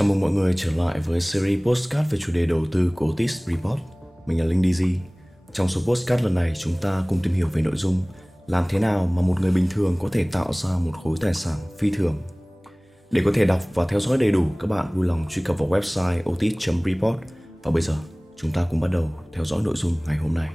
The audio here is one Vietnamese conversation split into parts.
Chào mừng mọi người trở lại với series postcard về chủ đề đầu tư của Otis Report. Mình là Linh DZ. Trong số postcard lần này, chúng ta cùng tìm hiểu về nội dung làm thế nào mà một người bình thường có thể tạo ra một khối tài sản phi thường. Để có thể đọc và theo dõi đầy đủ, các bạn vui lòng truy cập vào website otis.report và bây giờ chúng ta cùng bắt đầu theo dõi nội dung ngày hôm nay.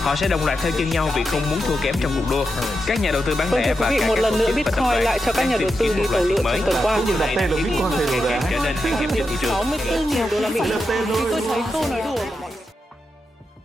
Họ sẽ đồng loạt theo chân nhau vì không muốn thua kém trong cuộc đua. Các nhà đầu tư bán Vâng, lẻ và các một lần nữa Bitcoin lại cho các nhà đầu tư đi một tàu lượn trong tuần qua. điều này đang khiến một ngày càng trở nên khan hiếm trên thị trường. 64 nghìn đô la Mỹ. Thì tôi thấy câu nói đùa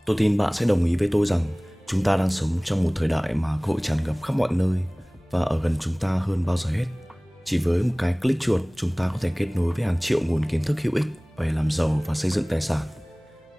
Tôi tin bạn sẽ đồng ý với tôi rằng chúng ta đang sống trong một thời đại mà cơ hội tràn ngập khắp mọi nơi và ở gần chúng ta hơn bao giờ hết. Chỉ với một cái click chuột, chúng ta có thể kết nối với hàng triệu nguồn kiến thức hữu ích về làm giàu và xây dựng tài sản.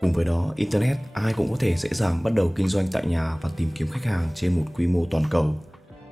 Cùng với đó, Internet ai cũng có thể dễ dàng bắt đầu kinh doanh tại nhà và tìm kiếm khách hàng trên một quy mô toàn cầu.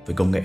Với công nghệ,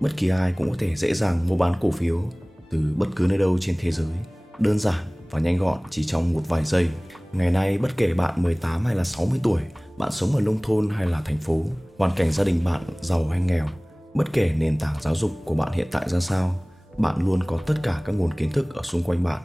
bất kỳ ai cũng có thể dễ dàng mua bán cổ phiếu từ bất cứ nơi đâu trên thế giới, đơn giản và nhanh gọn chỉ trong một vài giây. Ngày nay, bất kể bạn 18 hay là 60 tuổi, bạn sống ở nông thôn hay là thành phố, hoàn cảnh gia đình bạn giàu hay nghèo, bất kể nền tảng giáo dục của bạn hiện tại ra sao, bạn luôn có tất cả các nguồn kiến thức ở xung quanh bạn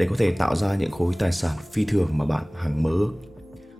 để có thể tạo ra những khối tài sản phi thường mà bạn hằng mơ ước.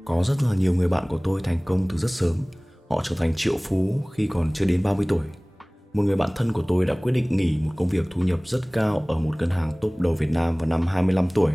Có rất là nhiều người bạn của tôi thành công từ rất sớm. Họ trở thành triệu phú khi còn chưa đến 30 tuổi. Một người bạn thân của tôi đã quyết định nghỉ một công việc thu nhập rất cao ở một ngân hàng top đầu Việt Nam vào năm 25 tuổi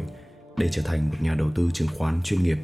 để trở thành một nhà đầu tư chứng khoán chuyên nghiệp.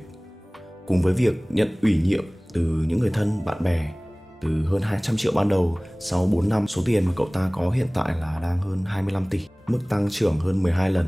Cùng với việc nhận ủy nhiệm từ những người thân, bạn bè từ hơn 200 triệu ban đầu, sau 4 năm số tiền mà cậu ta có hiện tại là đang hơn 25 tỷ, mức tăng trưởng hơn 12 lần.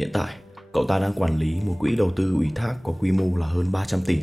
Hiện tại, cậu ta đang quản lý một quỹ đầu tư ủy thác có quy mô là hơn 300 tỷ.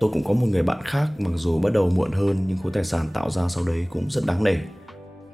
Tôi cũng có một người bạn khác mặc dù bắt đầu muộn hơn nhưng khối tài sản tạo ra sau đấy cũng rất đáng nể.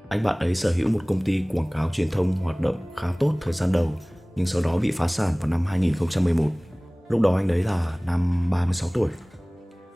Anh bạn ấy sở hữu một công ty quảng cáo truyền thông hoạt động khá tốt thời gian đầu nhưng sau đó bị phá sản vào năm 2011. Lúc đó anh đấy là năm 36 tuổi.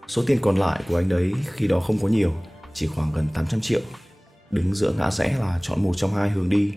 Số tiền còn lại của anh đấy khi đó không có nhiều, chỉ khoảng gần 800 triệu. Đứng giữa ngã rẽ là chọn một trong hai hướng đi.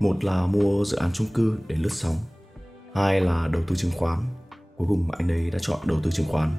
Một là mua dự án chung cư để lướt sóng. Hai là đầu tư chứng khoán. Cuối cùng anh ấy đã chọn đầu tư chứng khoán.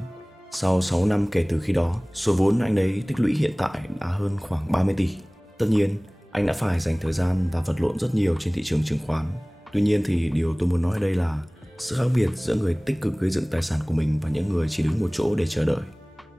Sau 6 năm kể từ khi đó, số vốn anh ấy tích lũy hiện tại đã hơn khoảng 30 tỷ. Tất nhiên, anh đã phải dành thời gian và vật lộn rất nhiều trên thị trường chứng khoán. Tuy nhiên thì điều tôi muốn nói ở đây là sự khác biệt giữa người tích cực gây dựng tài sản của mình và những người chỉ đứng một chỗ để chờ đợi,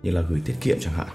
như là gửi tiết kiệm chẳng hạn.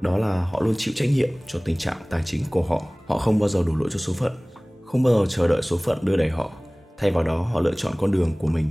Đó là họ luôn chịu trách nhiệm cho tình trạng tài chính của họ. Họ không bao giờ đổ lỗi cho số phận, không bao giờ chờ đợi số phận đưa đẩy họ. Thay vào đó, họ lựa chọn con đường của mình.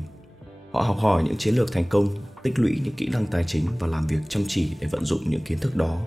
Họ học hỏi những chiến lược thành công, tích lũy những kỹ năng tài chính và làm việc chăm chỉ để vận dụng những kiến thức đó,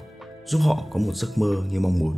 giúp họ có một giấc mơ như mong muốn.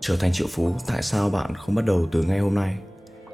Trở thành triệu phú, tại sao bạn không bắt đầu từ ngay hôm nay?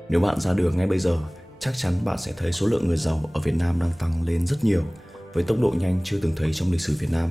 Nếu bạn ra đường ngay bây giờ, chắc chắn bạn sẽ thấy số lượng người giàu ở Việt Nam đang tăng lên rất nhiều, với tốc độ nhanh chưa từng thấy trong lịch sử Việt Nam.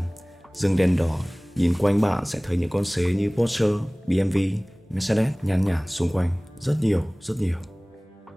Dừng đèn đỏ, nhìn quanh bạn sẽ thấy những con xế như Porsche, BMW, Mercedes nhàn nhản xung quanh, rất nhiều, rất nhiều.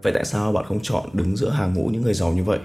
Vậy tại sao bạn không chọn đứng giữa hàng ngũ những người giàu như vậy?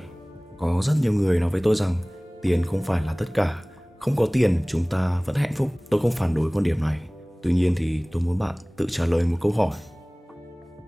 Có rất nhiều người nói với tôi rằng tiền không phải là tất cả, không có tiền chúng ta vẫn hạnh phúc. Tôi không phản đối quan điểm này. Tuy nhiên thì tôi muốn bạn tự trả lời một câu hỏi.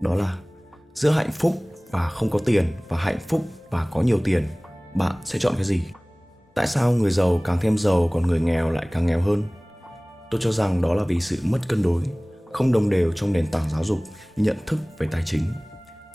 Đó là giữa hạnh phúc và không có tiền và hạnh phúc và có nhiều tiền, bạn sẽ chọn cái gì? Tại sao người giàu càng thêm giàu còn người nghèo lại càng nghèo hơn? Tôi cho rằng đó là vì sự mất cân đối, không đồng đều trong nền tảng giáo dục, nhận thức về tài chính.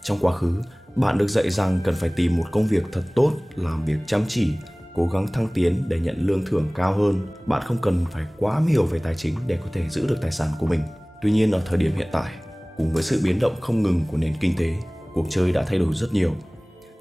Trong quá khứ, bạn được dạy rằng cần phải tìm một công việc thật tốt, làm việc chăm chỉ, cố gắng thăng tiến để nhận lương thưởng cao hơn. Bạn không cần phải quá hiểu về tài chính để có thể giữ được tài sản của mình. Tuy nhiên ở thời điểm hiện tại, cùng với sự biến động không ngừng của nền kinh tế, cuộc chơi đã thay đổi rất nhiều.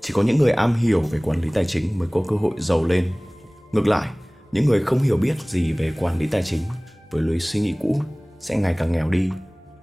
Chỉ có những người am hiểu về quản lý tài chính mới có cơ hội giàu lên. Ngược lại, những người không hiểu biết gì về quản lý tài chính với lối suy nghĩ cũ sẽ ngày càng nghèo đi,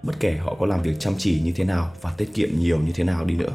bất kể họ có làm việc chăm chỉ như thế nào và tiết kiệm nhiều như thế nào đi nữa.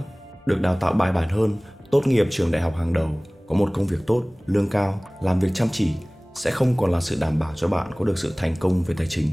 Được đào tạo bài bản hơn, tốt nghiệp trường đại học hàng đầu, có một công việc tốt, lương cao, làm việc chăm chỉ sẽ không còn là sự đảm bảo cho bạn có được sự thành công về tài chính.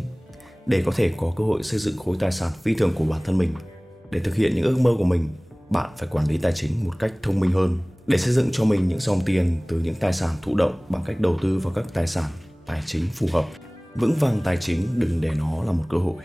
Để có thể có cơ hội xây dựng khối tài sản phi thường của bản thân mình, để thực hiện những ước mơ của mình, bạn phải quản lý tài chính một cách thông minh hơn để xây dựng cho mình những dòng tiền từ những tài sản thụ động bằng cách đầu tư vào các tài sản tài chính phù hợp. Vững vàng tài chính, đừng để nó là một cơ hội.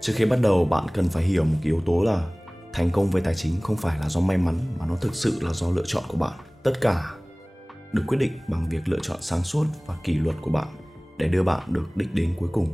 Trước khi bắt đầu, bạn cần phải hiểu một cái yếu tố là thành công về tài chính không phải là do may mắn, mà nó thực sự là do lựa chọn của bạn. Tất cả được quyết định bằng việc lựa chọn sáng suốt và kỷ luật của bạn để đưa bạn được đích đến cuối cùng.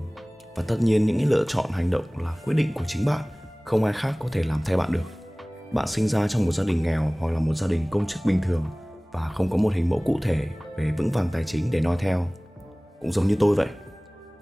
và tất nhiên, những lựa chọn, hành động là quyết định của chính bạn không ai khác có thể làm thay bạn được bạn sinh ra trong một gia đình nghèo hoặc là một gia đình công chức bình thường và không có một hình mẫu cụ thể về vững vàng tài chính để noi theo cũng giống như tôi vậy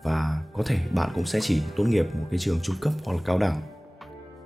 và có thể bạn cũng sẽ chỉ tốt nghiệp một cái trường trung cấp hoặc là cao đẳng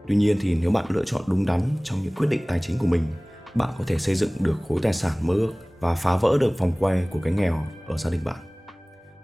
tuy nhiên thì nếu bạn lựa chọn đúng đắn trong những quyết định tài chính của mình bạn có thể xây dựng được khối tài sản mơ ước và phá vỡ được vòng quay của cái nghèo ở gia đình bạn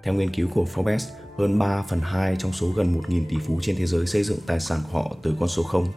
theo nghiên cứu của Forbes, hơn 3 phần 2 trong số gần 1.000 tỷ phú trên thế giới xây dựng tài sản của họ từ con số 0,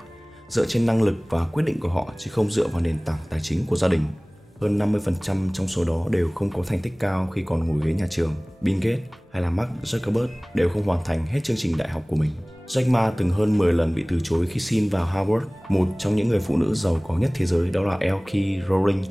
dựa trên năng lực và quyết định của họ chứ không dựa vào nền tảng tài chính của gia đình. Hơn 50% trong số đó đều không có thành tích cao khi còn ngồi ghế nhà trường. Bill Gates hay là Mark Zuckerberg đều không hoàn thành hết chương trình đại học của mình. Jack Ma từng hơn 10 lần bị từ chối khi xin vào Harvard. Một trong những người phụ nữ giàu có nhất thế giới đó là Elkie Rowling,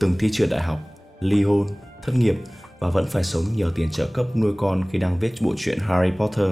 từng thi trượt đại học, ly hôn, thất nghiệp và vẫn phải sống nhờ tiền trợ cấp nuôi con khi đang viết bộ truyện Harry Potter.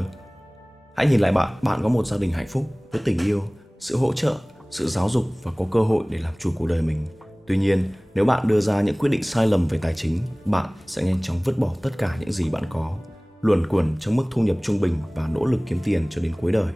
Hãy nhìn lại bạn, bạn có một gia đình hạnh phúc với tình yêu, sự hỗ trợ, sự giáo dục và có cơ hội để làm chủ cuộc đời mình. Tuy nhiên, nếu bạn đưa ra những quyết định sai lầm về tài chính, bạn sẽ nhanh chóng vứt bỏ tất cả những gì bạn có, luẩn quẩn trong mức thu nhập trung bình và nỗ lực kiếm tiền cho đến cuối đời.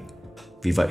Vì vậy,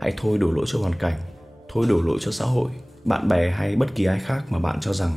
hãy thôi đổ lỗi cho hoàn cảnh, thôi đổ lỗi cho xã hội, bạn bè hay bất kỳ ai khác mà bạn cho rằng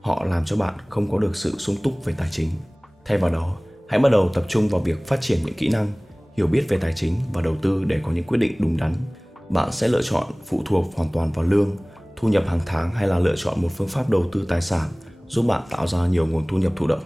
họ làm cho bạn không có được sự sung túc về tài chính thay vào đó hãy bắt đầu tập trung vào việc phát triển những kỹ năng hiểu biết về tài chính và đầu tư để có những quyết định đúng đắn bạn sẽ lựa chọn phụ thuộc hoàn toàn vào lương thu nhập hàng tháng hay là lựa chọn một phương pháp đầu tư tài sản giúp bạn tạo ra nhiều nguồn thu nhập thụ động?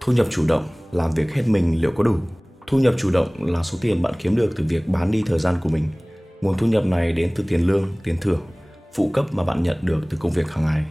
Thu nhập chủ động, làm việc hết mình liệu có đủ? Thu nhập chủ động là số tiền bạn kiếm được từ việc bán đi thời gian của mình. Nguồn thu nhập này đến từ tiền lương, tiền thưởng, phụ cấp mà bạn nhận được từ công việc hàng ngày.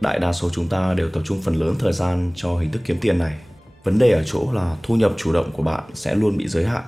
Đại đa số chúng ta đều tập trung phần lớn thời gian cho hình thức kiếm tiền này. Vấn đề ở chỗ là thu nhập chủ động của bạn sẽ luôn bị giới hạn.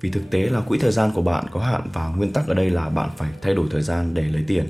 Vì thực tế là quỹ thời gian của bạn có hạn và nguyên tắc ở đây là bạn phải thay đổi thời gian để lấy tiền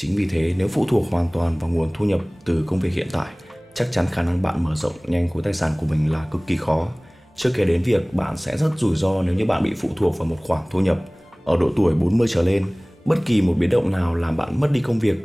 chính vì thế, nếu phụ thuộc hoàn toàn vào nguồn thu nhập từ công việc hiện tại, chắc chắn khả năng bạn mở rộng nhanh khối tài sản của mình là cực kỳ khó. Chưa kể đến việc bạn sẽ rất rủi ro nếu như bạn bị phụ thuộc vào một khoản thu nhập ở độ tuổi 40 trở lên, bất kỳ một biến động nào làm bạn mất đi công việc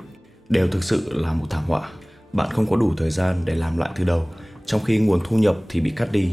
đều thực sự là một thảm họa. Bạn không có đủ thời gian để làm lại từ đầu, trong khi nguồn thu nhập thì bị cắt đi.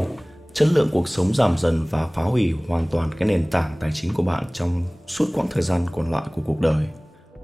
Chất lượng cuộc sống giảm dần và phá hủy hoàn toàn cái nền tảng tài chính của bạn trong suốt quãng thời gian còn lại của cuộc đời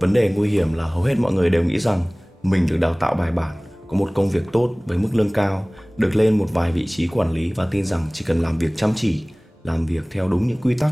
vấn đề nguy hiểm là hầu hết mọi người đều nghĩ rằng mình được đào tạo bài bản, có một công việc tốt với mức lương cao, được lên một vài vị trí quản lý và tin rằng chỉ cần làm việc chăm chỉ, làm việc theo đúng những quy tắc,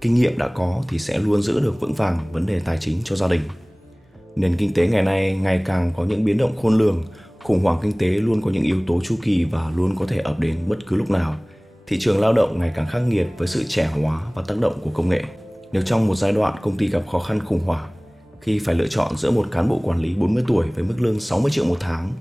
kinh nghiệm đã có thì sẽ luôn giữ được vững vàng vấn đề tài chính cho gia đình. Nền kinh tế ngày nay ngày càng có những biến động khôn lường, khủng hoảng kinh tế luôn có những yếu tố chu kỳ và luôn có thể ập đến bất cứ lúc nào. Thị trường lao động ngày càng khắc nghiệt với sự trẻ hóa và tác động của công nghệ. Nếu trong một giai đoạn công ty gặp khó khăn khủng hoảng khi phải lựa chọn giữa một cán bộ quản lý 40 tuổi với mức lương 60 triệu một tháng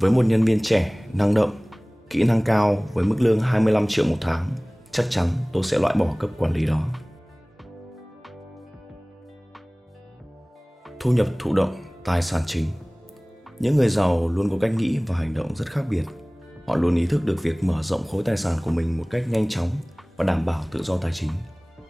với một nhân viên trẻ, năng động, kỹ năng cao với mức lương 25 triệu một tháng, chắc chắn tôi sẽ loại bỏ cấp quản lý đó. thu nhập thụ động tài sản chính. Những người giàu luôn có cách nghĩ và hành động rất khác biệt. Họ luôn ý thức được việc mở rộng khối tài sản của mình một cách nhanh chóng và đảm bảo tự do tài chính.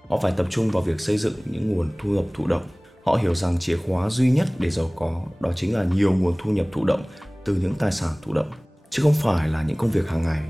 Họ phải tập trung vào việc xây dựng những nguồn thu nhập thụ động họ hiểu rằng chìa khóa duy nhất để giàu có đó chính là nhiều nguồn thu nhập thụ động từ những tài sản thụ động chứ không phải là những công việc hàng ngày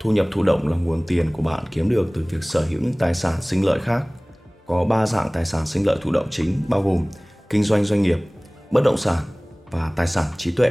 thu nhập thụ động là nguồn tiền của bạn kiếm được từ việc sở hữu những tài sản sinh lợi khác có ba dạng tài sản sinh lợi thụ động chính bao gồm kinh doanh doanh nghiệp, bất động sản và tài sản trí tuệ.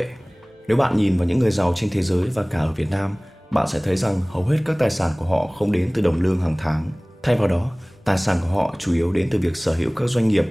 Nếu bạn nhìn vào những người giàu trên thế giới và cả ở Việt Nam, bạn sẽ thấy rằng hầu hết các tài sản của họ không đến từ đồng lương hàng tháng. Thay vào đó, tài sản của họ chủ yếu đến từ việc sở hữu các doanh nghiệp,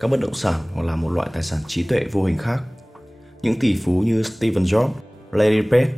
các bất động sản hoặc là một loại tài sản trí tuệ vô hình khác. Những tỷ phú như Stephen Jobs, Larry Page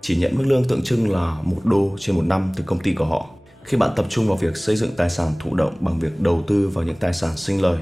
chỉ nhận mức lương tượng trưng là một đô trên một năm từ công ty của họ. Khi bạn tập trung vào việc xây dựng tài sản thụ động bằng việc đầu tư vào những tài sản sinh lời,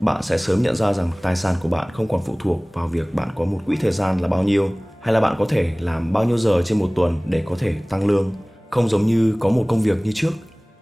bạn sẽ sớm nhận ra rằng tài sản của bạn không còn phụ thuộc vào việc bạn có một quỹ thời gian là bao nhiêu hay là bạn có thể làm bao nhiêu giờ trên một tuần để có thể tăng lương không giống như có một công việc như trước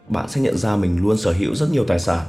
bạn sẽ nhận ra mình luôn sở hữu rất nhiều tài sản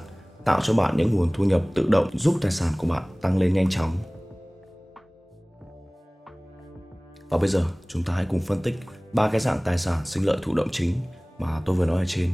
tạo cho bạn những nguồn thu nhập tự động giúp tài sản của bạn tăng lên nhanh chóng và bây giờ chúng ta hãy cùng phân tích ba cái dạng tài sản sinh lợi thụ động chính mà tôi vừa nói ở trên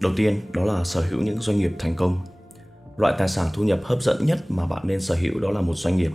đầu tiên đó là sở hữu những doanh nghiệp thành công Loại tài sản thu nhập hấp dẫn nhất mà bạn nên sở hữu đó là một doanh nghiệp.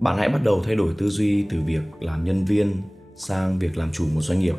Bạn hãy bắt đầu thay đổi tư duy từ việc làm nhân viên sang việc làm chủ một doanh nghiệp.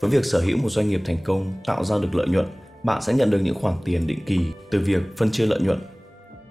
Với việc sở hữu một doanh nghiệp thành công tạo ra được lợi nhuận, bạn sẽ nhận được những khoản tiền định kỳ từ việc phân chia lợi nhuận.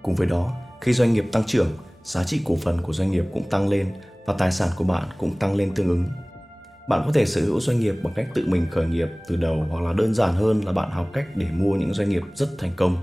Cùng với đó, khi doanh nghiệp tăng trưởng, giá trị cổ phần của doanh nghiệp cũng tăng lên và tài sản của bạn cũng tăng lên tương ứng. Bạn có thể sở hữu doanh nghiệp bằng cách tự mình khởi nghiệp từ đầu hoặc là đơn giản hơn là bạn học cách để mua những doanh nghiệp rất thành công.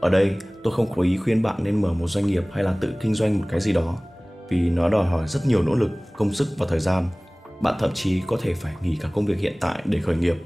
Ở đây, tôi không có ý khuyên bạn nên mở một doanh nghiệp hay là tự kinh doanh một cái gì đó, vì nó đòi hỏi rất nhiều nỗ lực, công sức và thời gian. Bạn thậm chí có thể phải nghỉ cả công việc hiện tại để khởi nghiệp.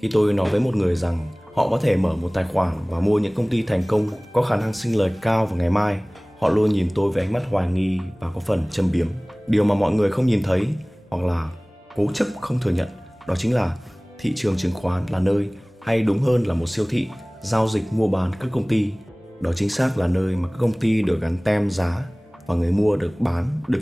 Khi tôi nói với một người rằng họ có thể mở một tài khoản và mua những công ty thành công có khả năng sinh lời cao vào ngày mai, họ luôn nhìn tôi với ánh mắt hoài nghi và có phần châm biếm. Điều mà mọi người không nhìn thấy hoặc là cố chấp không thừa nhận đó chính là thị trường chứng khoán là nơi hay đúng hơn là một siêu thị giao dịch mua bán các công ty đó chính xác là nơi mà các công ty được gắn tem giá và người mua được bán được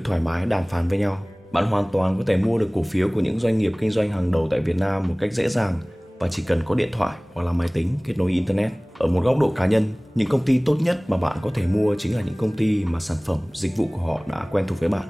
thoải mái đàm phán với nhau bạn hoàn toàn có thể mua được cổ phiếu của những doanh nghiệp kinh doanh hàng đầu tại Việt Nam một cách dễ dàng và chỉ cần có điện thoại hoặc là máy tính kết nối internet. Ở một góc độ cá nhân, những công ty tốt nhất mà bạn có thể mua chính là những công ty mà sản phẩm, dịch vụ của họ đã quen thuộc với bạn.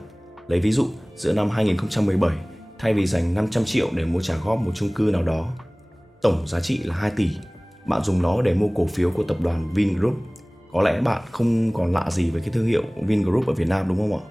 Lấy ví dụ, giữa năm 2017, thay vì dành 500 triệu để mua trả góp một chung cư nào đó, tổng giá trị là 2 tỷ, bạn dùng nó để mua cổ phiếu của tập đoàn Vingroup. Có lẽ bạn không còn lạ gì với cái thương hiệu Vingroup ở Việt Nam đúng không ạ?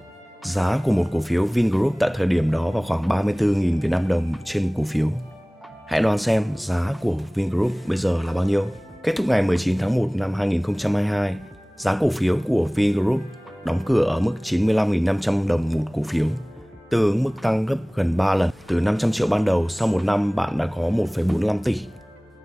Giá của một cổ phiếu Vingroup tại thời điểm đó vào khoảng 34.000 Việt Nam đồng trên một cổ phiếu. Hãy đoán xem giá của Vingroup bây giờ là bao nhiêu? Kết thúc ngày 19 tháng 1 năm 2022, giá cổ phiếu của Vingroup đóng cửa ở mức 95.500 đồng một cổ phiếu, tương ứng mức tăng gấp gần 3 lần. Từ 500 triệu ban đầu, sau một năm bạn đã có 1,45 tỷ.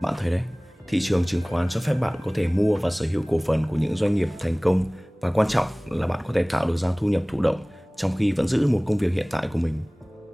Bạn thấy đấy, thị trường chứng khoán cho phép bạn có thể mua và sở hữu cổ phần của những doanh nghiệp thành công và quan trọng là bạn có thể tạo được ra thu nhập thụ động trong khi vẫn giữ một công việc hiện tại của mình.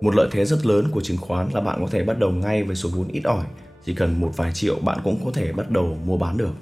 Một lợi thế rất lớn của chứng khoán là bạn có thể bắt đầu ngay với số vốn ít ỏi, chỉ cần một vài triệu bạn cũng có thể bắt đầu mua bán được.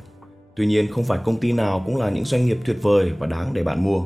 Tuy nhiên không phải công ty nào cũng là những doanh nghiệp tuyệt vời và đáng để bạn mua.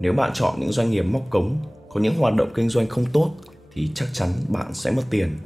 Nếu bạn chọn những doanh nghiệp móc cống, có những hoạt động kinh doanh không tốt thì chắc chắn bạn sẽ mất tiền.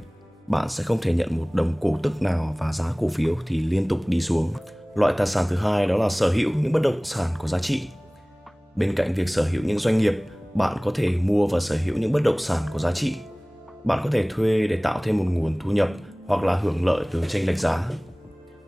Bạn sẽ không thể nhận một đồng cổ tức nào và giá cổ phiếu thì liên tục đi xuống. Loại tài sản thứ hai đó là sở hữu những bất động sản có giá trị. Bên cạnh việc sở hữu những doanh nghiệp, bạn có thể mua và sở hữu những bất động sản có giá trị. Bạn có thể thuê để tạo thêm một nguồn thu nhập hoặc là hưởng lợi từ tranh lệch giá.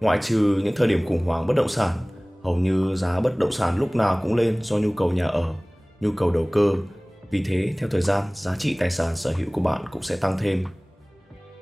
Ngoại trừ những thời điểm khủng hoảng bất động sản, hầu như giá bất động sản lúc nào cũng lên do nhu cầu nhà ở, nhu cầu đầu cơ. Vì thế, theo thời gian, giá trị tài sản sở hữu của bạn cũng sẽ tăng thêm.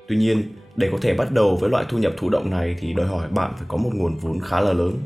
Tuy nhiên, để có thể bắt đầu với loại thu nhập thụ động này thì đòi hỏi bạn phải có một nguồn vốn khá là lớn,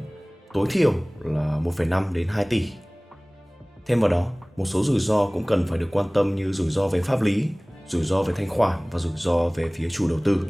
tối thiểu là 1,5 đến 2 tỷ. Thêm vào đó, một số rủi ro cũng cần phải được quan tâm như rủi ro về pháp lý, rủi ro về thanh khoản và rủi ro về phía chủ đầu tư.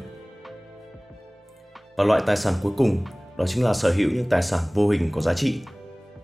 Và loại tài sản cuối cùng đó chính là sở hữu những tài sản vô hình có giá trị.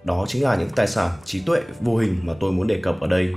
Đó chính là những tài sản trí tuệ vô hình mà tôi muốn đề cập ở đây.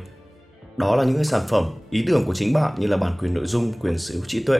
Đó là những cái sản phẩm, ý tưởng của chính bạn như là bản quyền nội dung, quyền sở hữu trí tuệ.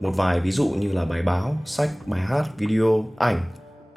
Một vài ví dụ như là bài báo, sách, bài hát, video, ảnh,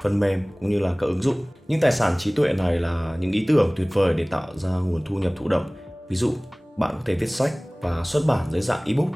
phần mềm cũng như là các ứng dụng. Những tài sản trí tuệ này là những ý tưởng tuyệt vời để tạo ra nguồn thu nhập thụ động. Ví dụ, bạn có thể viết sách và xuất bản dưới dạng ebook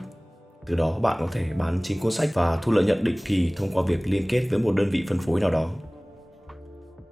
từ đó bạn có thể bán chính cuốn sách và thu lợi nhuận định kỳ thông qua việc liên kết với một đơn vị phân phối nào đó.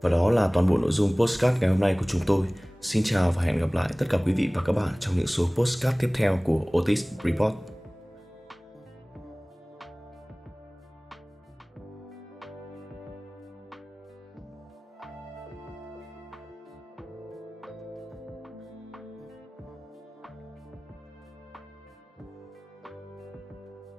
Và đó là toàn bộ nội dung postcard ngày hôm nay của chúng tôi. Xin chào và hẹn gặp lại tất cả quý vị và các bạn trong những số postcard tiếp theo của Otis Report.